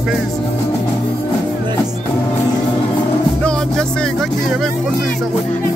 amazing. No, I'm just saying, like here, everyone me a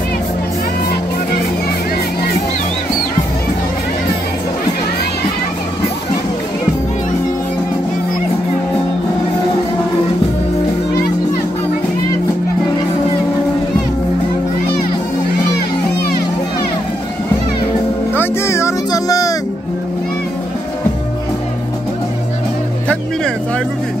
10 minutes, I looking.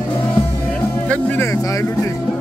10 minutes, I looking.